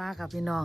มาค่ะพี่น้อง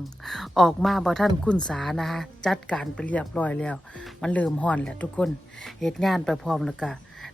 ออกมาบ่ท่านคุณสานะคะจัดการไปเรียบร้อยแล้ว มันเริ่มห่อนแหล้วทุกคนเฮ็ดงานไปพร้อมแล้วก็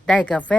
ได้กาแฟ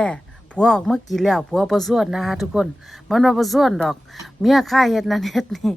ผัวออกมากินแล้วผัวประส่วนนะคะทุกคน มันว่าประส่วนดอก เมียค่าเฮ็ดนั่นเฮ็ดนี่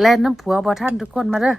แล่นน้ำผัวบ่ท่านทุกคนมาเด้อ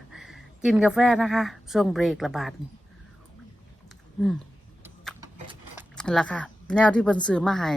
กินกาแฟนะคะ ช่วงเบรกระบาดนี่อืมล่ะค่ะ แนวที่เพิ่นซื้อมาให้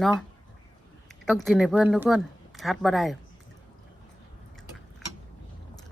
เนาะต้องกินให้เพิ่นทุกคนคัดบ่ได้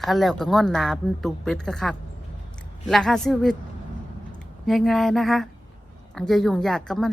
คันแล้วก็ง่อนหนาเป็นตูเป็ดกะคักราคาชีวิตง่ายๆนะคะอย่ายุ่งยากกับมัน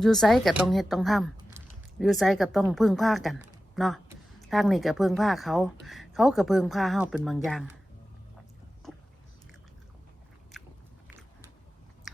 อยู่ไซก็ต้องเฮ็ดต้องทำอยู่ไซก็ต้องพึ่งพากัน เนาะทางนี้ก็พึ่งพาเขา เขาก็พึ่งพาเฮาเป็นบางอย่าง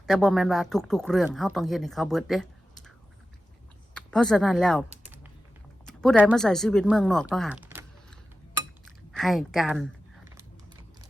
แต่บ่แมนว่าทุกๆเรื่องเฮาต้องเฮ็ดให้เขาเบิดเด้ เพราะฉะนั้นแล้ว ผู้ใดมาใส่ชีวิตเมืองนอกต้องหาให้การ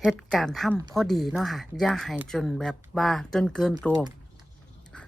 เฮ็ดการทำพอดีเนาะค่ะอย่าให้จนแบบบ้าจนเกินตัว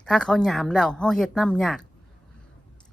ถ้าเขาหยามแล้วเฮาเฮ็ดน้ำยาก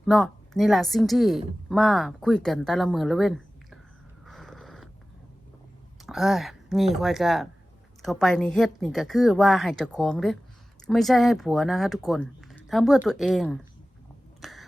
เนาะนี่แหละสิ่งที่มาคุยกันแต่ละมือละเว้นเอ้ยนี่คอยก็เข้าไปนี่เฮ็ดนี่ก็คือว่าให้เจ้าของเด้ไม่ใช่ให้ผัวนะคะ ทุกคนทำเพื่อตัวเอง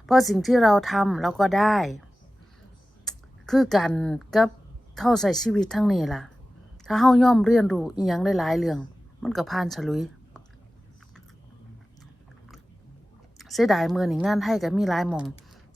เพราะสิ่งที่เราทำเราก็ได้ คือกันกับเท่าใส่ชีวิตทั้งนี้ล่ะ ถ้าเฮาย่อมเรียนรู้อีหยังได้หลายเรื่อง มันก็ผ่านฉลุย เสียดายมือนี่งานไทยก็มีหลายหมอง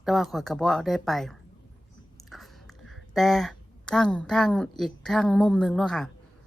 แต่ว่าข่อยก็บ่ได้ไป แต่ทั้งทั้งอีกทั้งมุมนึงเนาะค่ะ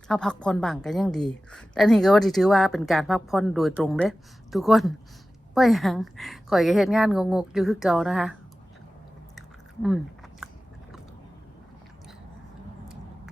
เฮาพักผ่อนบ้างก็ยังดี แต่นี่ก็ว่าถือว่าเป็นการพักผ่อนโดยตรงเด้ทุกคนเพราะหยังข่อยก็เฮ็ดงานงกๆอยู่คือเก่านะคะ อืม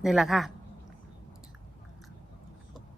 นี่แหละค่ะ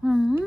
อืม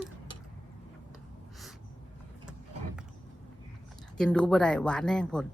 กินดูบ่ได้หวานแห้งผล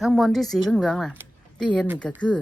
ข้างบนที่สีเหลืองๆน่ะ ที่เห็นนี่ก็คือ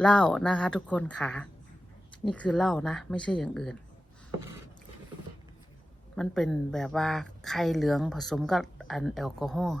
เหล้านะคะ ทุกคนขานี่คือเหล้านะไม่ใช่อย่างอื่น มันเป็นแบบว่าไข่เหลืองผสมกับอันแอลกอฮอล์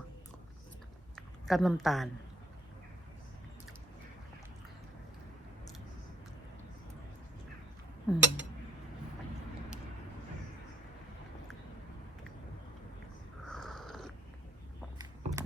กับน้ำตาล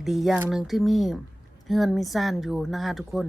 ดีอย่างหนึ่งที่มีเฮือนมีซ่านอยู่นะคะทุกคน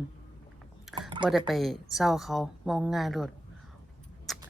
บ่ได้ไปเศร้าเขามองง่ายโลด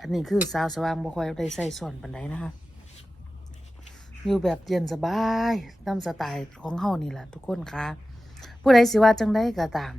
อันนี้คือสาวสว่างบ่ค่อยได้ใส่ส่วนปานใดนะคะ อยู่แบบเย็นสบายตามสไตล์ของเฮานี่แหละทุกคนคะผู้ใดสิว่าจังได้ก็ตาม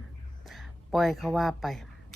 ปล่อยเขาว่าไป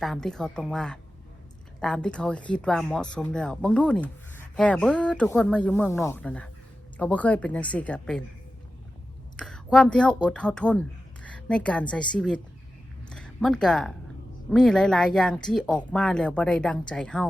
ตามที่เขาต้องว่า ตามที่เขาคิดว่าเหมาะสมแล้วบางดูนี่แห่เบิดทุกคนมาอยู่เมืองนอกนั่นนะเขาบ่เคยเป็นจังซี่ก็เป็น ความที่เขาอดเขาทนในการใช้ชีวิต มันก็มีหลาย ๆ อย่างที่ออกมาแล้วบ่ได้ดังใจเฮา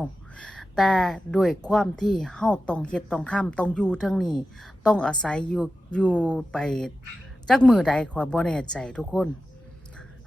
แต่ด้วยความที่เฮาต้องเฮ็ดต้องทำต้องอยู่ทั้งนี้ ต้องอาศัยอยู่อยู่ไปจักมือใดขอยบ่แน่ใจทุกคน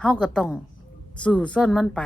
เฮาก็ต้องสู่ส้นมันไป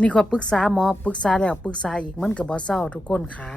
นี่ขอปรึกษาหมอปรึกษาแล้วปรึกษาอีกมันก็บ่เศร้าทุกคนค่ะ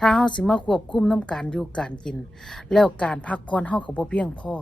ถ้าเฮาสิมาควบคุมน้ำการอยู่การกิน แล้วการพักผ่อนเฮาก็บ่เพียงพอ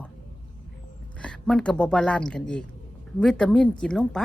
มันก็บบาลานซ์กันอีก วิตามินกินลงไป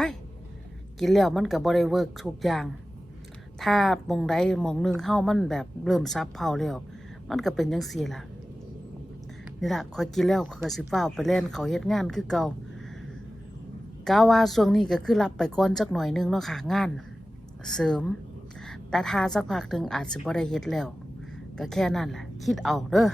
กินแล้วมันก็บ่ได้เวิร์กทุกอย่าง ถ้ามองใดมองหนึงเฮามันแบบเริ่มซับเผาแล้วมันก็เป็นจังซี่ล่ะนี่ล่ะคอยกินแล้วข้อยสิฟ้าวไปเล่นเขาเฮ็ดงานคือเก่ากาว่าช่วงนี้ก็คือรับไปก่อนจักหน่อยหนึงเนาะค่ะงาน เสริม แต่ถ้าสักพักหนึ่งอาจสิบ่ได้เฮ็ดแล้ว ก็แค่นั้นแหละคิดเอาเด้อ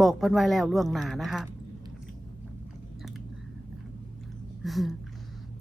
บอกเพิ่นไว้แล้วล่วงหน้านะคะ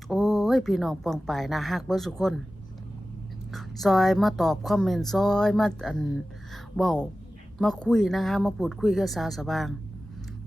โอ้ย พี่น้องปองไปนะฮักเบิดสุคนซอยมาตอบคอมเมนต์ซอยมาอันเว้ามาคุยนะคะ มาพูดคุยกับสาวสว่าง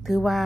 ถือว่า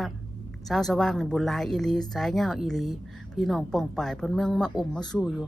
สาวสว่างในบุญลายอีลีสายยาอีลีพี่น้องปองไปเพิ่นเมืองมาอมมาสู้อยู่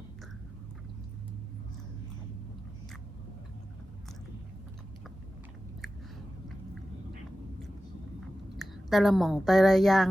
แต่ละหม่องแต่ละอย่าง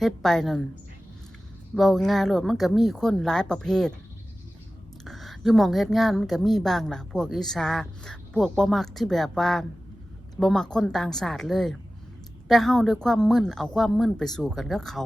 เฮ็ดไปนั่นเบาง่ายโลดมันก็มีคนหลายประเภท อยู่หม่องเฮ็ดงานมันก็มีบ้างล่ะ พวกอิสาพวกบ่มักที่แบบว่าบ่มักคนต่างชาติเลย แต่เฮาด้วยความมึนเอาความมึนไปสู่กันกับเขา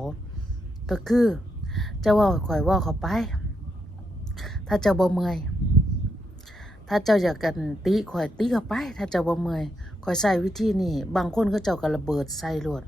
ก็คือเจะว่าข่อยว่าเขาไป ถ้าเจ้าบ่เมื่อยถ้าเจ้าอยากกันติข่อยติเข้าไป ถ้าเจ้าบ่เมื่อยข่อยใส่วิธีนี้บางคนเขาเจ้าก็ระเบิดใส่รวด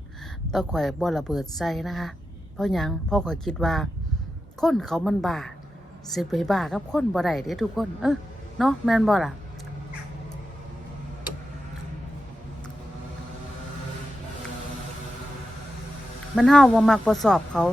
ต่อข่อยบ่ระเบิดใส่นะคะ เพราะยังพราะข่อยคิดว่า คนเขามันบ้าสิไปบ้ากับคนบ่ได้เด้ทุกคน เออเนาะแม่นบ่ล่ะมันเฮาบ่ามักบ่สอบเขา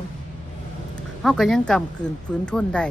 เฮาก็ยังกำกืนฝืนทนได้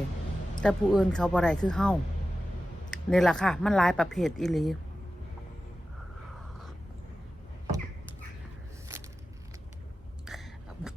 แต่ผู้อื่นเขาบ่ได้คือเฮานี่ล่ะค่ะ มันหลายประเภทอีหลี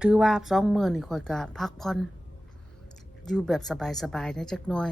ถือว่าสองมือนี่ข่อยก็พักผ่อนอยู่แบบสบายๆนะจักหน่อย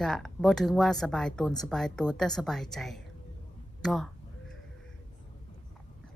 ก็บ่ถึงว่าสบายตนสบายตัวแต่สบายใจเนาะ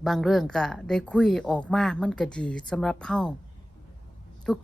บางเรื่องก็ได้คุยออกมามันก็ดีสำหรับเฮา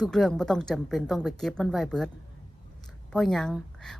ทุกๆเรื่องบ่ต้องจำเป็นต้องไปเก็บมันไว้เบิดเพราะยัง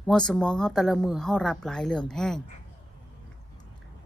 มัวสมองเฮาแต่ละมือเฮารับหลายเรื่องแห้ง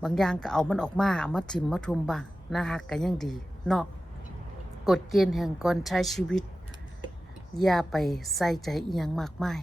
บางอย่างก็เอามันออกมาเอามาทิมมาทุมบ้างนะคะก็ยังดีเนาะ กฎเกณฑ์แห่งการใช้ชีวิต อย่าไปใส่ใจเอียงมากมาย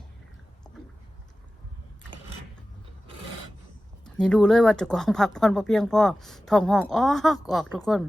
นี่ดูเลยว่าจะกองพักผ่อนพอเพียงพอท้องห้องออกออกทุกคน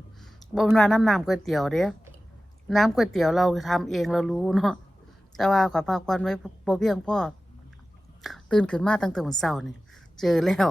บ่เป็นาน้ำน้ำก๋วยเตี๋ยวเด้น้ำก๋วยเตี๋ยวเราทำเองเรารู้เนาะแต่ว่าขอพักผ่อนไว้พอเพียงพ่อตื่นขึ้นมาตั้งแต่วันเสาร์นี่เจอแล้ว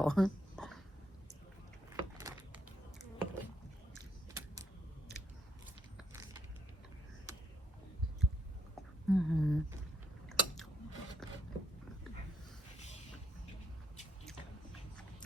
อือหือ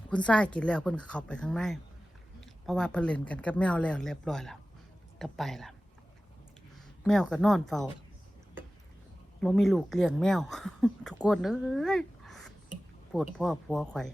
คุณทรายกินแล้วเพิ่นก็เข้าไปข้างใน เพราะว่าเพิ่นเล่นกันกับแมวแล้วเรียบร้อยแล้วก็ไปละแมวก็นอนเฝ้าบ่มีลูกเลี้ยงแมว ทุกคนเอ้ยปวดพ่อผัวข่อย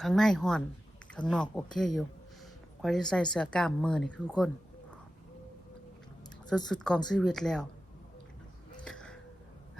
ข้างในห่อน ข้างนอกโอเคอยู่ข่อยได้ใส่เสื้อกล้ามมือนี่คือคน สุดๆของชีวิตแล้ว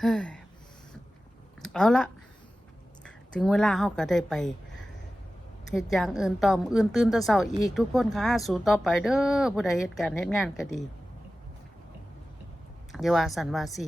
เฮ้ย เอาละ ถึงเวลาเฮาก็ได้ไปเฮ็ดอย่างอื่นต่อมออื่นตื่นตะเช้าอีกทุกคนค่ะสู่ต่อไปเด้อผู้ใดเฮ็ดการณ์เฮ็ดงานก็ดีอย่าว่าสันว่าสิ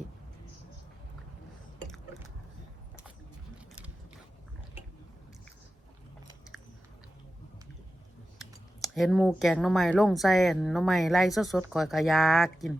เห็นหมูแกงน่อไม้ลงใส่อันน่อไม้ไล่สดๆก่อยก็อยากกิน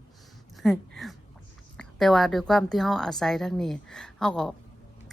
แต่ว่าด้วยความที่เฮาอาศัยทั้งนี้เฮาก็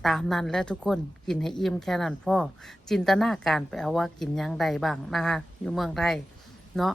ตามนั้นแล้วทุกคนกินให้อิ่มแค่นั้นพ่อจินตนาการไปเอาว่ากินยังใดบ้างนะคะอยู่เมืองไทยเนาะ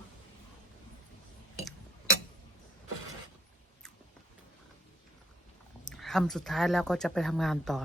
ทำสุดท้ายแล้วก็จะไปทำงานต่อ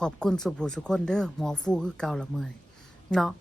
ขอบคุณสุภูสุคนเด้อหัวฟูคือเก่าละเมยเนาะ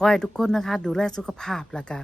ขอให้ทุกคนนะคะ ดูแลสุขภาพแล้วก็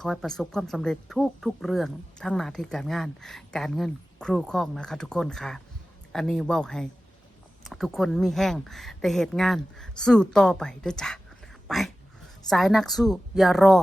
ขอให้ประสบความสำเร็จทุกทุกเรื่องทั้งหน้าที่การงาน การเงินครูข้องนะคะ ทุกคนค่ะ อันนี้เว่าให้ ทุกคนมีแห้งแต่เหตุงานสู้ต่อไปเด้วยจ้ะไป สายนักสู้อย่ารอ